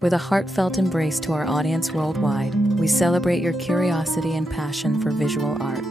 With a heartfelt embrace to our audience worldwide, we celebrate your curiosity and passion for visual art.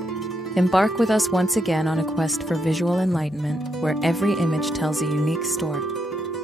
Embark with us once again on a quest for visual enlightenment where every image tells a unique story.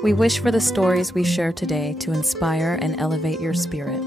We wish for the stories we share today to inspire and elevate your spirit.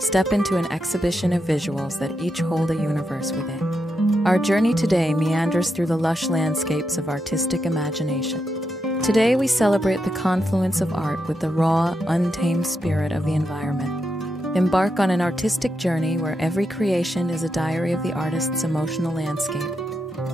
Step into an exhibition of visuals that each hold a universe within. Our journey today meanders through the lush landscapes of artistic imagination. Today, we celebrate the confluence of art with the raw, untamed spirit of the environment. Embark on an artistic journey where every creation is a diary of the artist's emotional landscape.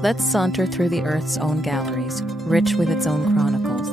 Let's saunter through the Earth's own galleries, rich with its own chronicles.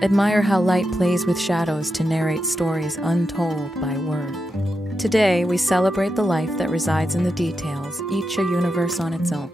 Admire how light plays with shadows to narrate stories untold by word. Today, we celebrate the life that resides in the details, each a universe on its own.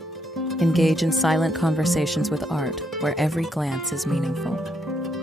Engage in silent conversations with art, where every glance is meaningful.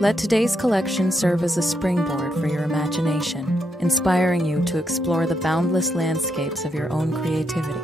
Let today's collection serve as a springboard for your imagination, inspiring you to explore the boundless landscapes of your own creativity.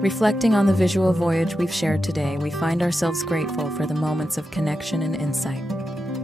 Reflecting on the visual voyage we've shared today, we find ourselves grateful for the moments of connection and insight.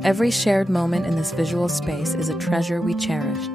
Every shared moment in this visual space is a treasure we cherish,